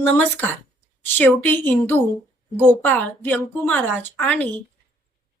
नमस्कार. शेवटी इंदू गोपाळ व्यंकू महाराज आणि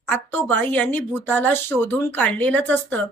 आत्तोबा यांनी भूताला शोधून काढलेलंच असतं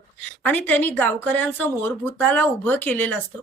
आणि त्यांनी गावकऱ्यांसमोर भूताला उभं केलेलं असतं.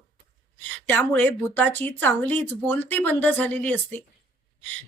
त्यामुळे भूताची चांगलीच बोलती बंद झालेली असते.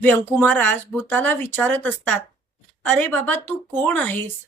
व्यंकू महाराज भूताला विचारत असतात अरे बाबा तू कोण आहेस?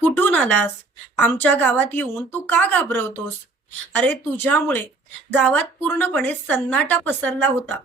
कुठून आलास? आमच्या गावात येऊन तू का घाबरवतोस? अरे तुझ्यामुळे गावात पूर्णपणे सन्नाटा पसरला होता.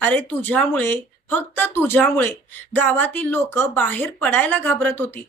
अरे तुझ्यामुळे फक्त तुझ्यामुळे गावातील लोक बाहेर पडायला घाबरत होती.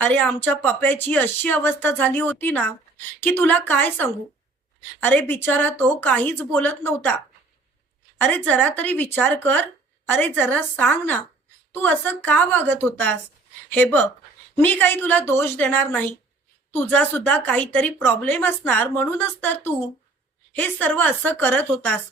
अरे आमच्या पप्याची अशी अवस्था झाली होती ना की तुला काय सांगू? अरे बिचारा तो काहीच बोलत नव्हता. अरे जरा तरी विचार कर. अरे जरा सांग ना तू असं का वागत होतास? हे बघ मी काही तुला दोष देणार नाही. तुझा सुद्धा काहीतरी प्रॉब्लेम असणार म्हणूनच तर तू हे सर्व असं करत होतास.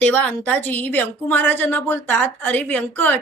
तेव्हा अंताजी व्यंकू महाराजांना बोलतात अरे व्यंकट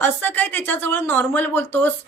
असं काय त्याच्याजवळ नॉर्मल बोलतोस?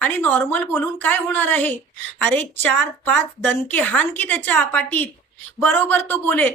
आणि नॉर्मल बोलून काय होणार आहे? अरे चार पाच दणके हान की त्याच्या पाठीत. बरोबर तो बोले.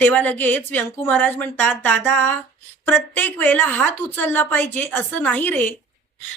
तेव्हा लगेच व्यंकू महाराज म्हणतात दादा प्रत्येक वेळेला हात उचलला पाहिजे असं नाही रे.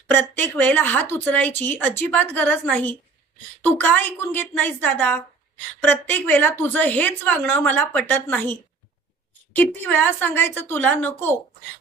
प्रत्येक वेळेला हात उचलायची अजिबात गरज नाही. तू का ऐकून घेत नाहीस दादा? प्रत्येक वेळेला तुझं हेच वागणं मला पटत नाही. किती वेळा सांगायचं तुला नको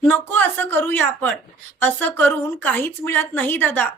नको असं करूया आपण. असं करून काहीच मिळत नाही दादा.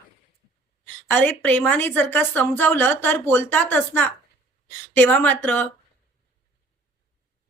अरे प्रेमाने जर का समजावलं तर बोलतातच ना. तेव्हा मात्र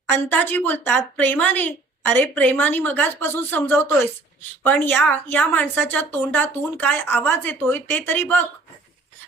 अंताजी बोलतात प्रेमाने अरे प्रेमाने मगाचपासून समजवतोयस पण या या माणसाच्या तोंडातून काय आवाज येतोय ते तरी बघ.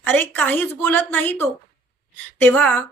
अरे काहीच बोलत नाही तो. तेव्हा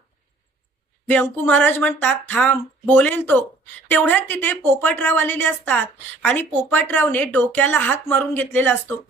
व्यंकू महाराज म्हणतात थांब बोलेल तो. तेवढ्यात तिथे पोपटराव आलेले असतात. आणि पोपटरावने डोक्याला हात मारून घेतलेला असतो.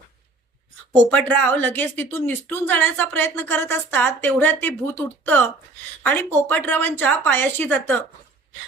पोपटराव लगेच तिथून निसटून जाण्याचा प्रयत्न करत असतात. तेवढ्यात ते भूत उठतं आणि पोपटरावांच्या पायाशी जातं.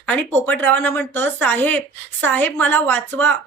आणि पोपटरावांना म्हणतं साहेब साहेब मला वाचवा.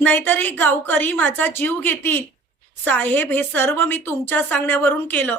नाहीतर हे गावकरी माझा जीव घेतील. साहेब हे सर्व मी तुमच्या सांगण्यावरून केलं.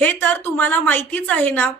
हे तर तुम्हाला माहितीच आहे ना.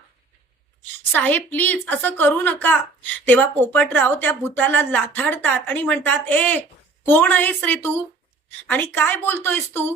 साहेब प्लीज असं करू नका. तेव्हा पोपटराव त्या भूताला लाथाडतात आणि म्हणतात ए कोण आहेस रे तू? आणि काय बोलतोयस तू?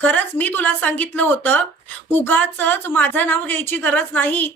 खरंच मी तुला सांगितलं होतं उगाच माझं नाव घ्यायची गरज नाही.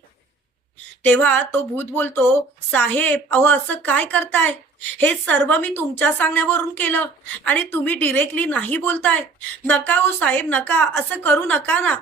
तेव्हा तो भूत बोलतो साहेब अहो असं काय करताय? हे सर्व मी तुमच्या सांगण्यावरून केलं आणि तुम्ही डिरेक्टली नाही बोलताय. नका हो साहेब नका. असं करू नका ना.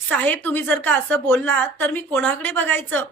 साहेब तुम्ही जर का असं बोललात तर मी कोणाकडे बघायचं?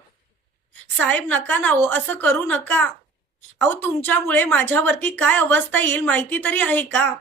साहेब नका ना हो असं करू नका. अहो तुमच्यामुळे माझ्यावरती काय अवस्था येईल माहिती तरी आहे का?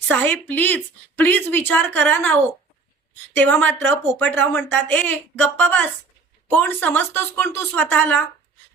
साहेब प्लीज प्लीज विचार करा ना हो. तेव्हा मात्र पोपटराव म्हणतात ए गप्पा बस. कोण समजतोस कोण तू स्वतःला?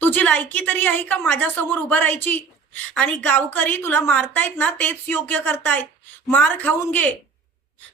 तुझी लायकी तरी आहे का माझ्यासमोर उभं राहायची? आणि गावकरी तुला मारतायत ना तेच योग्य करतायत. मार खाऊन घे.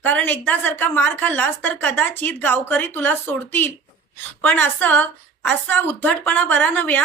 कारण एकदा जर का मार खाल्लास तर कदाचित गावकरी तुला सोडतील. पण असं असा उद्धटपणा बरा नव्हे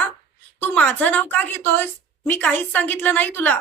तू माझं नाव का घेतोयस? मी काहीच सांगितलं नाही तुला.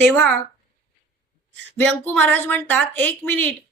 तेव्हा व्यंकू महाराज म्हणतात एक मिनिट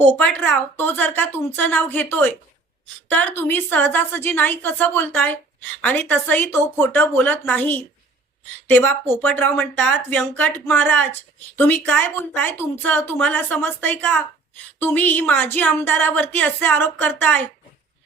पोपटराव तो जर का तुमचं नाव घेतोय तर तुम्ही सहजासहजी नाही कसं बोलताय? आणि तसंही तो खोटं बोलत नाही. तेव्हा पोपटराव म्हणतात व्यंकट महाराज तुम्ही काय बोलताय? तुमचं तुम्हाला समजतंय का? तुम्ही माझी आमदारावरती असे आरोप करताय.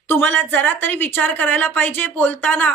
तुम्हाला जरा तरी विचार करायला पाहिजे बोलताना.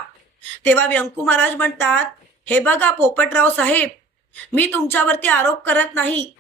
तेव्हा व्यंकू महाराज म्हणतात हे बघा पोपटराव साहेब मी तुमच्यावरती आरोप करत नाही.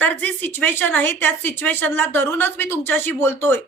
तर जी सिच्युएशन आहे त्या सिच्युएशनला धरूनच मी तुमच्याशी बोलतोय.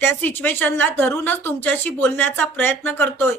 त्या सिच्युएशनला धरूनच तुमच्याशी बोलण्याचा प्रयत्न करतोय.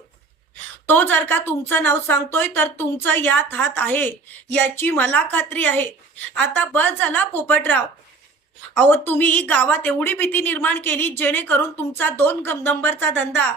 तो जर का तुमचं नाव सांगतोय तर तुमचं यात हात आहे याची मला खात्री आहे. आता बस झाला पोपटराव. अहो तुम्ही गावात एवढी भीती निर्माण केली जेणेकरून तुमचा दोन गम- नंबरचा धंदा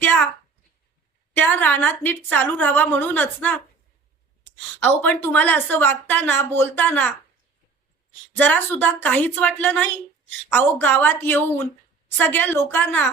त्या त्या रानात नीट चालू राहावा म्हणूनच ना. अहो पण तुम्हाला असं वागताना बोलताना जरा सुद्धा काहीच वाटलं नाही. अहो गावात येऊन सगळ्या लोकांना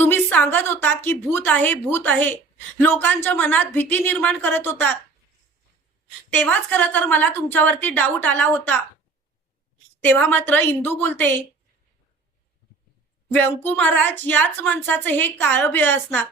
तुम्ही सांगत होता की भूत आहे भूत आहे. लोकांच्या मनात भीती निर्माण करत होता. तेव्हाच खरं तर मला तुमच्यावरती डाऊट आला होता. तेव्हा मात्र इंदू बोलते व्यंकू महाराज याच माणसाचं हे काळं असणार.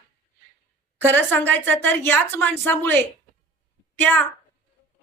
खरं सांगायचं तर याच माणसामुळे त्या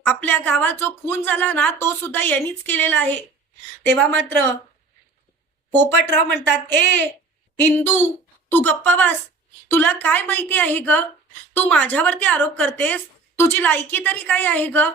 आपल्या गावात जो खून झाला ना तो सुद्धा यांनीच केलेला आहे. तेव्हा मात्र पोपटराव म्हणतात ए हिंदू तू गप्पा बस. तुला काय माहिती आहे ग? तू माझ्यावरती आरोप करतेस? तुझी लायकी तरी काय आहे ग?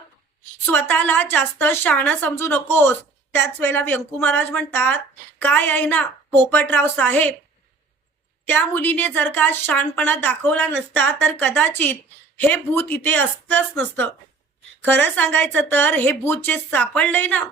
स्वतःला जास्त शहाणा समजू नकोस. त्याच वेळेला व्यंकू महाराज म्हणतात काय आहे ना पोपटराव साहेब? त्या मुलीने जर का शहाणपणा दाखवला नसता तर कदाचित हे भूत इथे असतच नसतं. खरं सांगायचं तर हे भूत जे सापडलंय ना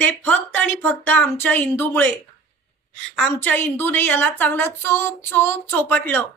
ते फक्त आणि फक्त आमच्या इंदूमुळे आमच्या इंदूने याला चांगलं चोप चोप चोपटलं.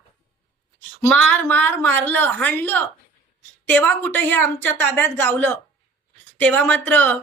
मार मार मारलं हाणलं. तेव्हा कुठं हे आमच्या ताब्यात गावलं? तेव्हा मात्र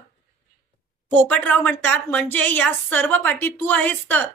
पोपटराव म्हणतात म्हणजे या सर्व पाठी तू आहेस तर.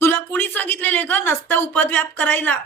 तुला कुणी सांगितलेले ग नसतं उपद्व्याप करायला?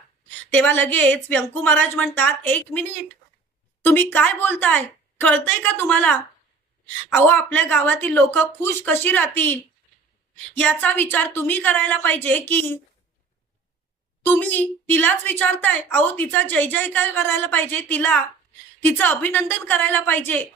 तेव्हा लगेच व्यंकू महाराज म्हणतात एक मिनिट तुम्ही काय बोलताय? कळतंय का तुम्हाला? अहो आपल्या गावातील लोक खुश कशी राहतील? याचा विचार तुम्ही करायला पाहिजे की तुम्ही तिलाच विचारताय अहो तिचा जय जयकार करायला पाहिजे तिला तिचं अभिनंदन करायला पाहिजे.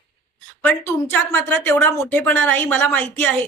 पण तुमच्यात मात्र तेवढा मोठेपणा नाही मला माहिती आहे.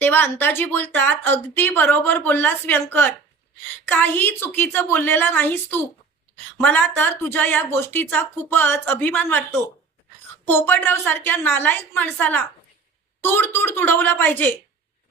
तेव्हा अंताजी बोलतात अगदी बरोबर बोललास व्यंकट. काही चुकीचं बोललेला नाहीस तू. मला तर तुझ्या या गोष्टीचा खूपच अभिमान वाटतो. पोपटराव सारख्या नालायक माणसाला तूड तूड तुडवला पाहिजे.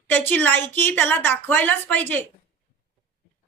त्याची लायकी त्याला दाखवायलाच पाहिजे.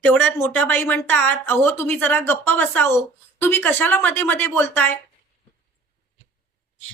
तेवढ्यात मोठ्या बाई म्हणतात अहो तुम्ही जरा गप्पा बसाओ. तुम्ही कशाला मध्ये मध्ये बोलताय?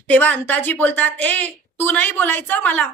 तेव्हा अंताजी बोलतात ए तू नाही बोलायचं मला.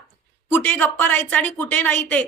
कुठे गप्पा राहायचं आणि कुठे नाही ते?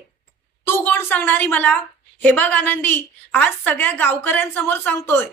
तू कोण सांगणारी मला? हे बघ आनंदी आज सगळ्या गावकऱ्यांसमोर सांगतोय.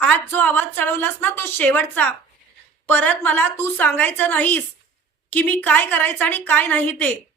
आज जो आवाज चढवलास ना तो शेवटचा. परत मला तू सांगायचं नाहीस की मी काय करायचं आणि काय नाही ते.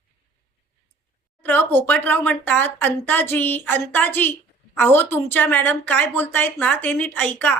मात्र पोपटराव म्हणतात अंताजी अंताजी अहो तुमच्या मॅडम काय बोलतायत ना ते नीट ऐका.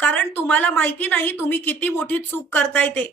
कारण तुम्हाला माहिती नाही तुम्ही किती मोठी चूक करताय ते.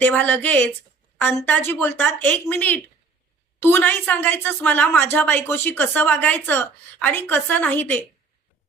तेव्हा लगेच अंताजी बोलतात एक मिनिट. तू नाही सांगायचंस मला माझ्या बायकोशी कसं वागायचं आणि कसं नाही ते.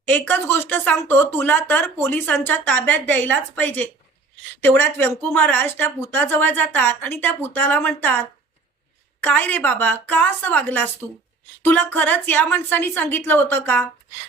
एकच गोष्ट सांगतो तुला तर पोलिसांच्या ताब्यात द्यायलाच पाहिजे. तेवढ्यात व्यंकू महाराज त्या भूताजवळ जातात आणि त्या भूताला म्हणतात काय रे बाबा? का असं वागलास तू? तुला खरंच या माणसानी सांगितलं होतं का?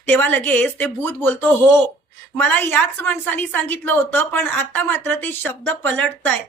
तेव्हा लगेच ते भूत बोलतो हो मला याच माणसानी सांगितलं होतं पण आता मात्र ते शब्द पलटतायत.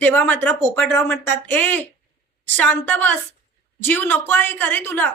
तेव्हा मात्र पोपटराव म्हणतात ए शांत बस जीव नको आहे का रे तुला?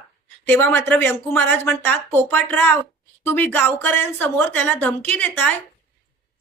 तेव्हा मात्र व्यंकू महाराज म्हणतात पोपटराव तुम्ही गावकऱ्यांसमोर त्याला धमकी देताय?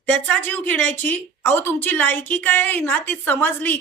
त्याचा जीव घेण्याची अहो तुमची लायकी काय आहे ना ती समजली.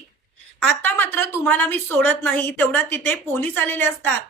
आता मात्र तुम्हाला मी सोडत नाही तेवढा तिथे पोलीस आलेले असतात.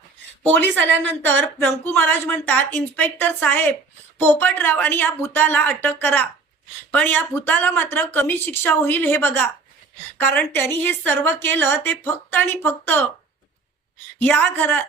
पोलीस आल्यानंतर व्यंकू महाराज म्हणतात इन्स्पेक्टर साहेब पोपटराव आणि या भूताला अटक करा. पण या भूताला मात्र कमी शिक्षा होईल हे बघा. कारण त्यांनी हे सर्व केलं ते फक्त आणि फक्त या घरा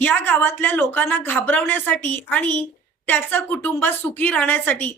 या गावातल्या लोकांना घाबरवण्यासाठी आणि त्याचं कुटुंब सुखी राहण्यासाठी.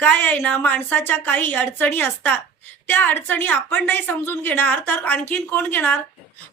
काय आहे ना माणसाच्या काही अडचणी असतात. त्या अडचणी आपण नाही समजून घेणार तर आणखीन कोण घेणार?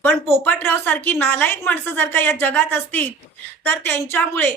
पण पोपटराव सारखी नालायक माणसं जर का या जगात असतील तर त्यांच्यामुळे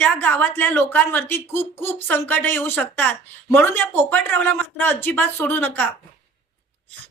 त्या गावातल्या लोकांवरती खूप खूप संकट येऊ शकतात. म्हणून या पोपटरावला मात्र अजिबात सोडू नका.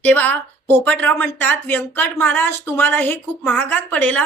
तेव्हा पोपटराव म्हणतात व्यंकट महाराज तुम्हाला हे खूप महागात पडेल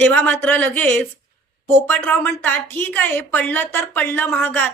तेव्हा मात्र लगेच पोपटराव म्हणतात ठीक आहे पडलं तर पडलं महागात.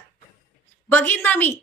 बघीन ना मी.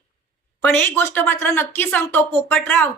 पण एक गोष्ट मात्र नक्की सांगतो पोपटराव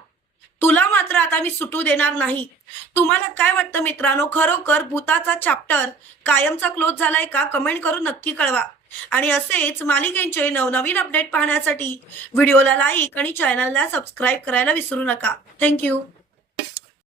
तुला मात्र आता मी सुटू देणार नाही. तुम्हाला काय वाटतं मित्रांनो? खरोखर भूताचा चॅप्टर कायमचा क्लोज झालाय का? कमेंट करून नक्की कळवा. आणि असेच मालिकेंचे नवनवीन अपडेट पाहण्यासाठी व्हिडिओला लाईक आणि चॅनलला सबस्क्राईब करायला विसरू नका. थँक्यू